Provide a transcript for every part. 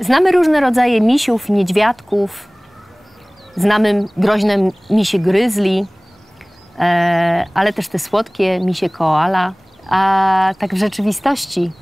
Znamy różne rodzaje misiów, niedźwiadków, znamy groźne misie gryzli, e, ale też te słodkie misie koala. A tak w rzeczywistości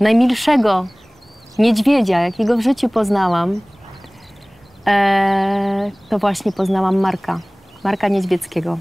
najmilszego niedźwiedzia, jakiego w życiu poznałam, e, to właśnie poznałam Marka, Marka Niedźwieckiego.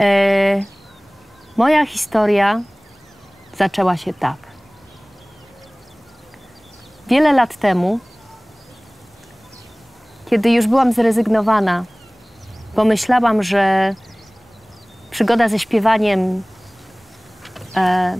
E, moja historia zaczęła się tak. Wiele lat temu, kiedy już byłam zrezygnowana, pomyślałam, że przygoda ze śpiewaniem e,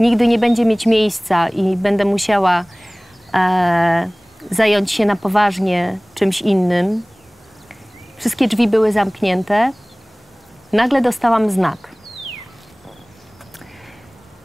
nigdy nie będzie mieć miejsca i będę musiała e, zająć się na poważnie czymś innym. Wszystkie drzwi były zamknięte. Nagle dostałam znak.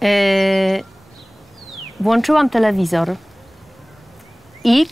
E, włączyłam telewizor i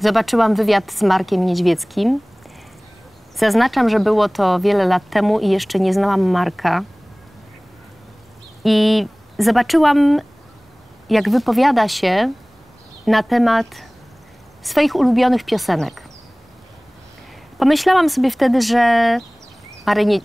zobaczyłam wywiad z Markiem Niedźwieckim. Zaznaczam, że było to wiele lat temu i jeszcze nie znałam Marka. I zobaczyłam, jak wypowiada się na temat swoich ulubionych piosenek. Pomyślałam sobie wtedy, że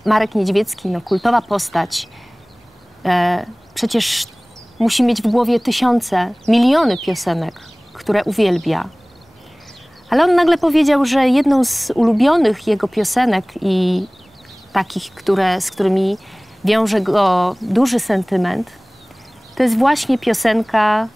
Marek Niedźwiecki, no, kultowa postać, e, przecież musi mieć w głowie tysiące, miliony piosenek, które uwielbia. Ale on nagle powiedział, że jedną z ulubionych jego piosenek i takich, które, z którymi wiąże go duży sentyment, to jest właśnie piosenka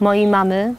mojej mamy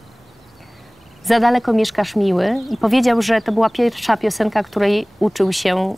Za daleko mieszkasz miły i powiedział, że to była pierwsza piosenka, której uczył się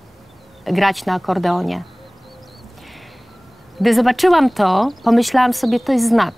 grać na akordeonie. Gdy zobaczyłam to, pomyślałam sobie, to jest znak.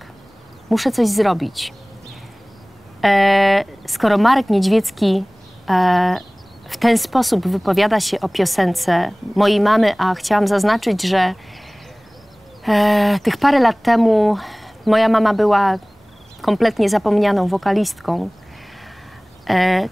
Muszę coś zrobić. E, skoro Marek Niedźwiecki e, w ten sposób wypowiada się o piosence mojej mamy, a chciałam zaznaczyć, że e, tych parę lat temu moja mama była kompletnie zapomnianą wokalistką,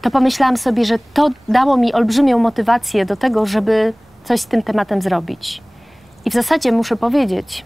to pomyślałam sobie, że to dało mi olbrzymią motywację do tego, żeby coś z tym tematem zrobić. I w zasadzie muszę powiedzieć,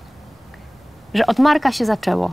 że od Marka się zaczęło.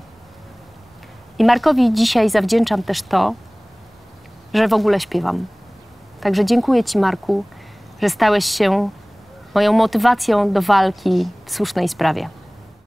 I Markowi dzisiaj zawdzięczam też to, że w ogóle śpiewam. Także dziękuję Ci, Marku, że stałeś się moją motywacją do walki w słusznej sprawie.